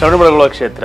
ಶ್ರವಣಬೆಳಗೊಳ ಕ್ಷೇತ್ರ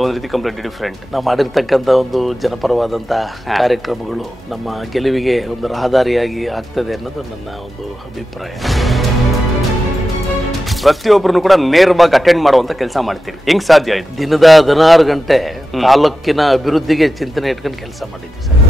ಒಂದು ರೀತಿ ಕಂಪ್ಲೀಟ್ ಡಿಫ್ರೆಂಟ್ ನಾವು ಮಾಡಿರ್ತಕ್ಕಂಥ ಒಂದು ಜನಪರವಾದಂಥ ಕಾರ್ಯಕ್ರಮಗಳು ನಮ್ಮ ಗೆಲುವಿಗೆ ಒಂದು ರಹದಾರಿಯಾಗಿ ಆಗ್ತದೆ ಅನ್ನೋದು ನನ್ನ ಒಂದು ಅಭಿಪ್ರಾಯ. ಪ್ರತಿಯೊಬ್ಬರನ್ನು ಕೂಡ ನೇರವಾಗಿ ಅಟೆಂಡ್ ಮಾಡುವಂತ ಕೆಲಸ ಮಾಡ್ತೀರಿ. ಹೆಂಗ್ ಸಾಧ್ಯ ಆಯ್ತು ದಿನದ ಹದಿನಾರು ಗಂಟೆ ತಾಲೂಕಿನ ಅಭಿವೃದ್ಧಿಗೆ ಚಿಂತನೆ ಇಟ್ಕೊಂಡು ಕೆಲಸ ಮಾಡಿದ್ವಿ ಸರ್.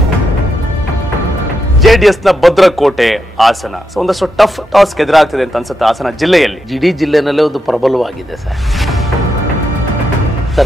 ಜೆ ಡಿ ಎಸ್ನ ಭದ್ರಕೋಟೆ ಹಾಸನ ಸೊ ಒಂದಷ್ಟು ಟಫ್ ಟಾಸ್ಕ್ ಎದುರಾಗ್ತದೆ ಅಂತ ಅನ್ಸುತ್ತೆ ಹಾಸನ ಜಿಲ್ಲೆಯಲ್ಲಿ. ಇಡೀ ಜಿಲ್ಲೆನಲ್ಲೇ ಒಂದು ಪ್ರಬಲವಾಗಿದೆ ಸರ್ ಸರ್.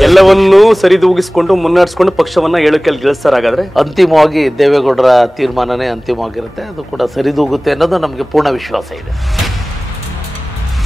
ಎಲ್ಲವನ್ನೂ ಸರಿದೂಗಿಸಿಕೊಂಡು ಮುನ್ನಡೆಸ್ಕೊಂಡು ಪಕ್ಷವನ್ನ ಏಳಕ್ಕೆ ಗೆಲ್ಲಿಸ್ತಾರಾಗಾದ್ರೆ ಅಂತಿಮವಾಗಿ ದೇವೇಗೌಡರ ತೀರ್ಮಾನನೇ ಅಂತಿಮವಾಗಿರುತ್ತೆ. ಅದು ಕೂಡ ಸರಿದೂಗುತ್ತೆ ಅನ್ನೋದು ನಮಗೆ ಪೂರ್ಣ ವಿಶ್ವಾಸ ಇದೆ.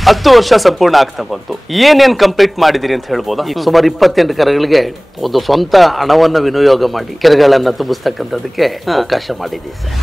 ಹತ್ತು ವರ್ಷ ಸಂಪೂರ್ಣ ಆಗ್ತಾ ಬಂತು. ಏನೇನ್ ಕಂಪ್ಲೀಟ್ ಮಾಡಿದಿರಿ ಅಂತ ಹೇಳ್ಬೋದಾ? ಸುಮಾರು ಇಪ್ಪತ್ತೆಂಟು ಕೆರೆಗಳಿಗೆ ಒಂದು ಸ್ವಂತ ಹಣವನ್ನು ವಿನಿಯೋಗ ಮಾಡಿ ಕೆರೆಗಳನ್ನ ತುಂಬಿಸ್ತಕ್ಕಂಥದಕ್ಕೆ ಅವಕಾಶ ಮಾಡಿದ್ದೀವಿ ಸರ್.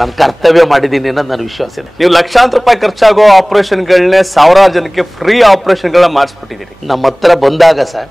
ನಾನು ಕರ್ತವ್ಯ ಮಾಡಿದ್ದೀನಿ ಅನ್ನೋದು ನನ್ನ ವಿಶ್ವಾಸ ಇದೆ. ನೀವು ಲಕ್ಷಾಂತರ ರೂಪಾಯಿ ಖರ್ಚಾಗೋ ಆಪರೇಷನ್ಗಳನ್ನೇ ಸಾವಿರಾರು ಜನಕ್ಕೆ ಫ್ರೀ ಆಪರೇಷನ್ಗಳನ್ನ ಮಾಡಿಸ್ಬಿಟ್ಟಿದ್ದೀರಿ. ನಮ್ಮ ಹತ್ರ ಬಂದಾಗ ಸರ್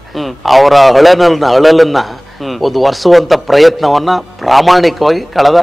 ಅವರ ಅಳನಲ್ನ ಅಳಲನ್ನ ಒಂದು ಒರೆಸುವಂತ ಪ್ರಯತ್ನವನ್ನ ಪ್ರಾಮಾಣಿಕವಾಗಿ ಕಳೆದ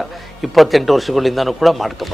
ಇಪ್ಪತ್ತೆಂಟು ವರ್ಷಗಳಿಂದನೂ ಕೂಡ ಮಾಡ್ಕೊಂಡ್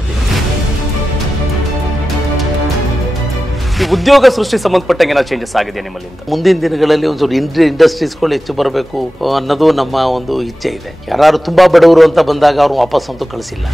ಈ ಉದ್ಯೋಗ ಸೃಷ್ಟಿ ಸಂಬಂಧಪಟ್ಟಂಗೆ ಏನೋ ಚೇಂಜಸ್ ಆಗಿದೆ ನಿಮ್ಮಲ್ಲಿಂದ? ಮುಂದಿನ ದಿನಗಳಲ್ಲಿ ಒಂದು ಸ್ವಲ್ಪ ಇಂಡ್ರಿ ಇಂಡಸ್ಟ್ರೀಸ್ಗಳು ಹೆಚ್ಚು ಬರಬೇಕು ಅನ್ನೋದು ನಮ್ಮ ಒಂದು ಇಚ್ಛೆ ಇದೆ. ಯಾರು ತುಂಬಾ ಬಡವರು ಅಂತ ಬಂದಾಗ ಅವರು ವಾಪಸ್ ಅಂತೂ ಕಳಿಸಿಲ್ಲ.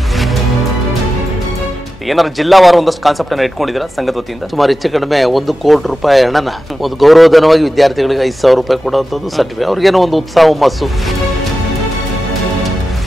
ಏನಾದ್ರು ಜಿಲ್ಲಾವಾರ ಒಂದಷ್ಟು ಕಾನ್ಸೆಪ್ಟ್ ಅನ್ನ ಇಟ್ಕೊಂಡಿದ್ದೀರಾ ಸಂಘದ ವತಿಯಿಂದ? ಸುಮಾರು ಹೆಚ್ಚು ಕಡಿಮೆ ಒಂದು ಕೋಟಿ ರೂಪಾಯಿ ಹಣನ ಒಂದು ಗೌರವಧನವಾಗಿ ವಿದ್ಯಾರ್ಥಿಗಳಿಗೆ ಐದು ಸಾವಿರ ರೂಪಾಯಿ ಕೊಡುವಂಥದ್ದು ಸರ್ಟಿಫಿಕೇಟ್. ಅವ್ರಿಗೇನೋ ಒಂದು ಉತ್ಸಾಹ ಹುಮ್ಮಸ್ಸು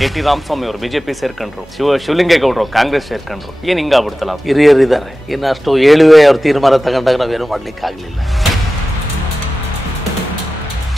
ಎ ಟಿ ರಾಮಸ್ವಾಮಿ ಅವರು ಬಿಜೆಪಿ ಸೇರ್ಕೊಂಡ್ರು ಶಿವ ಶಿವಲಿಂಗೇಗೌಡರು ಕಾಂಗ್ರೆಸ್ ಸೇರ್ಕೊಂಡ್ರು. ಏನ್ ಹಿಂಗಾಗ್ಬಿಡ್ತಲ್ಲ ಹಿರಿಯರಿದ್ದಾರೆ ಇನ್ನು ಅಷ್ಟು ಏಳುವೆ ಅವ್ರ ತೀರ್ಮಾನ ತಗೊಂಡಾಗ ನಾವೇನು ಮಾಡ್ಲಿಕ್ಕೆ ಆಗ್ಲಿಲ್ಲ.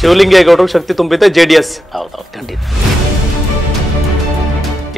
ಶಿವಲಿಂಗೇಗೌಡರು ಶಕ್ತಿ ತುಂಬಿದ್ದೆ ಜೆ ಡಿ ಎಸ್. ಹೌದೌದು ಖಂಡಿತ.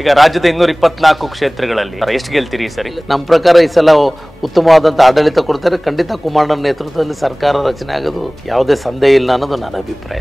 ಈಗ ರಾಜ್ಯದ ಇನ್ನೂರ ಇಪ್ಪತ್ನಾಲ್ಕು ಕ್ಷೇತ್ರಗಳಲ್ಲಿ ಎಷ್ಟು ಗೆಲ್ತೀರಿ ಸರಿ? ನಮ್ಮ ಪ್ರಕಾರ ಈ ಸಲ ಉತ್ತಮವಾದಂಥ ಆಡಳಿತ ಕೊಡ್ತಾರೆ. ಖಂಡಿತ ಕುಮಾರನ ನೇತೃತ್ವದಲ್ಲಿ ಸರ್ಕಾರ ರಚನೆ ಆಗೋದು ಯಾವುದೇ ಸಂದೇಹ ಇಲ್ಲ ಅನ್ನೋದು ನನ್ನ ಅಭಿಪ್ರಾಯ.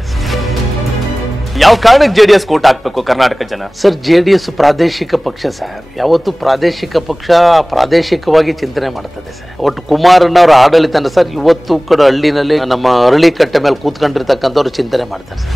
ಯಾವ ಕಾರಣಕ್ಕೆ ಜೆ ಡಿ ಎಸ್ ಕೋಟ್ ಹಾಕ್ಬೇಕು ಕರ್ನಾಟಕ ಜನ? ಸರ್ ಜೆ ಡಿ ಎಸ್ ಪ್ರಾದೇಶಿಕ ಪಕ್ಷ ಸರ್. ಯಾವತ್ತು ಪ್ರಾದೇಶಿಕ ಪಕ್ಷ ಪ್ರಾದೇಶಿಕವಾಗಿ ಚಿಂತನೆ ಮಾಡ್ತದೆ ಸರ್. ಒಟ್ಟು ಕುಮಾರಣ್ಣವ್ರ ಆಡಳಿತನ ಸರ್ ಇವತ್ತು ಕಡೆ ಹಳ್ಳಿನಲ್ಲಿ ನಮ್ಮ ಅರಳಿ ಕಟ್ಟೆ ಮೇಲೆ ಕೂತ್ಕೊಂಡಿರ್ತಕ್ಕಂಥವ್ರು ಚಿಂತನೆ ಮಾಡ್ತಾರೆ ಸರ್.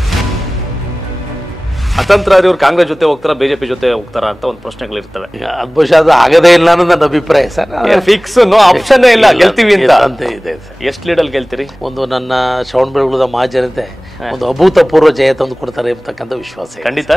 ಅತಂತ್ರ ಇವ್ರು ಕಾಂಗ್ರೆಸ್ ಜೊತೆ ಹೋಗ್ತಾರ ಬಿಜೆಪಿ ಜೊತೆ ಹೋಗ್ತಾರ ಅಂತ ಒಂದು ಪ್ರಶ್ನೆಗಳು ಇರ್ತವೆ ಅದು ಬಹುಶಃ ಅದು ಆಗದೇ ಇಲ್ಲ ಅನ್ನೋದು ನನ್ನ ಅಭಿಪ್ರಾಯ ಸರ್. ಫಿಕ್ಸ್ ಆಪ್ಷನ್ ಇಲ್ಲ ಗೆಲ್ತೀವಿ ಅಂತ. ಅಂತ ಇದೆ ಸರ್. ಎಷ್ಟು ಲೀಡಲ್ಲಿ ಗೆಲ್ತೀರಿ? ಒಂದು ನನ್ನ ಶ್ರವಣಬೆಳಗೊಳದ ಮಹಾಜನತೆ ಒಂದು ಅಭೂತಪೂರ್ವ ಜಯ ತಂದು ಕೊಡ್ತಾರೆ ಎಂಬತಕ್ಕಂಥ ವಿಶ್ವಾಸ ಇದೆ. ಖಂಡಿತ.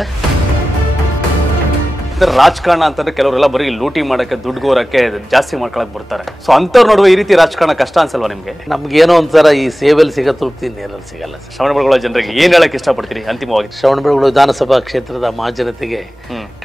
ರಾಜಕಾರಣ ಅಂತಂದ್ರೆ ಕೆಲವರೆಲ್ಲ ಬರೀ ಲೂಟಿ ಮಾಡಕ್ಕೆ ದುಡ್ಡು ಗೋರಕ್ಕೆ ಜಾಸ್ತಿ ಮಾಡ್ಕೊಳಕ್ ಬರ್ತಾರೆ. ಸೊ ಅಂತವ್ರ ನೋಡುವ ಈ ರೀತಿ ರಾಜಕಾರಣ ಕಷ್ಟ ಅನ್ಸಲ್ವಾ ನಿಮ್ಗೆ? ನಮ್ಗೇನೋ ಒಂಥರ ಈ ಸೇವೆಯಲ್ಲಿ ಸಿಗೋ ತೃಪ್ತಿ ಏನಲ್ಲಿ ಸಿಗಲ್ಲ ಸರ್. ಶ್ರವಣಬೆಳಗೊಳ ಜನರಿಗೆ ಏನ್ ಹೇಳಕ್ ಇಷ್ಟಪಡ್ತೀರಿ ಅಂತಿಮವಾಗಿ? ಶ್ರವಣಬೆಳಗೊಳ ವಿಧಾನಸಭಾ ಕ್ಷೇತ್ರದ ಮಹಾಜನತೆಗೆ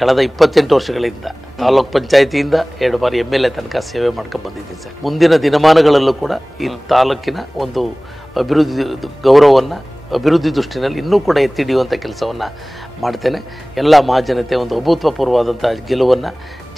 ಕಳೆದ ಇಪ್ಪತ್ತೆಂಟು ವರ್ಷಗಳಿಂದ ತಾಲೂಕ್ ಪಂಚಾಯತಿಯಿಂದ ಎರಡು ಬಾರಿ ಎಂ ಎಲ್ ಎ ತನಕ ಸೇವೆ ಮಾಡ್ಕೊಂಡು ಬಂದಿದ್ದೀನಿ ಸರ್. ಮುಂದಿನ ದಿನಮಾನಗಳಲ್ಲೂ ಕೂಡ ಈ ತಾಲೂಕಿನ ಒಂದು ಅಭಿವೃದ್ಧಿ ಗೌರವವನ್ನು ಅಭಿವೃದ್ಧಿ ದೃಷ್ಟಿನಲ್ಲಿ ಇನ್ನೂ ಕೂಡ ಎತ್ತಿಡಿಯುವಂಥ ಕೆಲಸವನ್ನು ಮಾಡ್ತೇನೆ. ಎಲ್ಲ ಮಹಾಜನತೆ ಒಂದು ಅಭೂತಪೂರ್ವವಾದಂಥ ಗೆಲುವನ್ನು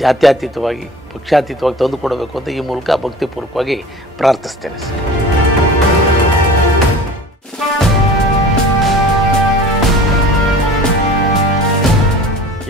ಜಾತ್ಯತೀತವಾಗಿ, ಪಕ್ಷಾತೀತವಾಗಿ ತಂದುಕೊಡಬೇಕು ಅಂತ ಈ ಮೂಲಕ ಭಕ್ತಿಪೂರ್ವಕವಾಗಿ ಪ್ರಾರ್ಥಿಸ್ತೇನೆ ಸರ್.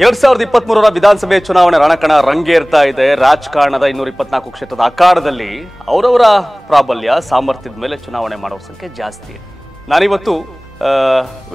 ಎರಡ್ ಸಾವಿರದ ಇಪ್ಪತ್ತ್ ಮೂರರ ವಿಧಾನಸಭೆ ಚುನಾವಣೆ ರಣಕಣ ರಂಗೇರ್ತಾ ಇದೆ. ರಾಜಕಾರಣದ ಇನ್ನೂರ ಇಪ್ಪತ್ನಾಲ್ಕು ಕ್ಷೇತ್ರದ ಅಖಾಡದಲ್ಲಿ ಅವರವರ ಪ್ರಾಬಲ್ಯ, ಸಾಮರ್ಥ್ಯದ ಮೇಲೆ ಚುನಾವಣೆ ಮಾಡೋ ಸಂಖ್ಯೆ ಜಾಸ್ತಿ. ಇದೆ ನಾನಿವತ್ತು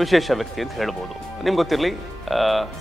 ವಿಶೇಷ ವ್ಯಕ್ತಿ ಅಂತ ಹೇಳ್ಬೋದು. ನಿಮ್ಗೆ ಗೊತ್ತಿರಲಿ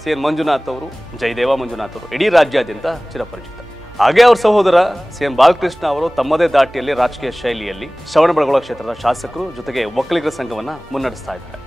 ಸಿ ಎನ್ ಮಂಜುನಾಥ್ ಅವರು ಜಯದೇವ ಮಂಜುನಾಥ್ ಅವರು ಇಡೀ ರಾಜ್ಯಾದ್ಯಂತ ಚಿರಪರಿಚಿತ. ಹಾಗೆ ಅವ್ರ ಸಹೋದರ ಸಿ ಎಂ ಬಾಲಕೃಷ್ಣ ಅವರು ತಮ್ಮದೇ ದಾಟಿಯಲ್ಲಿ ರಾಜಕೀಯ ಶೈಲಿಯಲ್ಲಿ ಶ್ರವಣಬೆಳಗೊಳ ಕ್ಷೇತ್ರದ ಶಾಸಕರು ಜೊತೆಗೆ ಒಕ್ಕಲಿಗರ ಸಂಘವನ್ನ ಮುನ್ನಡೆಸ್ತಾ ಇದ್ದಾರೆ.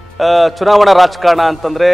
ಚುನಾವಣಾ ರಾಜಕಾರಣ ಅಂತಂದ್ರೆ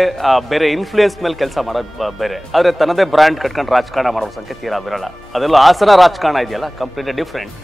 ಬೇರೆ ಇನ್ಫ್ಲೂಯೆನ್ಸ್ ಮೇಲೆ ಕೆಲಸ ಮಾಡೋದು ಬೇರೆ. ಆದ್ರೆ ತನ್ನದೇ ಬ್ರ್ಯಾಂಡ್ ಕಟ್ಕೊಂಡು ರಾಜಕಾರಣ ಮಾಡೋ ಸಂಖ್ಯೆ ತೀರಾ ವಿರಳ. ಅದೆಲ್ಲ ಹಾಸನ ರಾಜಕಾರಣ ಇದೆಯಲ್ಲ ಕಂಪ್ಲೀಟ್ಲಿ ಡಿಫ್ರೆಂಟ್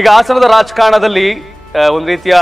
ಈಗ ಹಾಸನದ ರಾಜಕಾರಣದಲ್ಲಿ ಒಂದು ರೀತಿಯ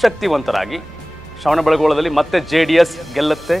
ಶಕ್ತಿವಂತರಾಗಿ ಶ್ರವಣಬೆಳಗೊಳದಲ್ಲಿ ಮತ್ತೆ ಜೆ ಡಿ ಎಸ್ ಗೆಲ್ಲುತ್ತೆ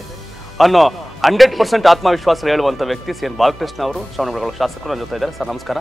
ಅನ್ನೋ ಹಂಡ್ರೆಡ್ ಪರ್ಸೆಂಟ್ ಆತ್ಮವಿಶ್ವಾಸ ಹೇಳುವಂಥ ವ್ಯಕ್ತಿ ಸಿ ಎನ್ ಬಾಲಕೃಷ್ಣ ಅವರು. ಶ್ರವಣಬೆಳಗೊಳ ಶಾಸಕರು ನನ್ನ ಜೊತೆ ಇದ್ದಾರೆ. ಸರ್, ನಮಸ್ಕಾರ.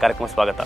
ಕಾರ್ಯಕ್ರಮ ಸ್ವಾಗತ.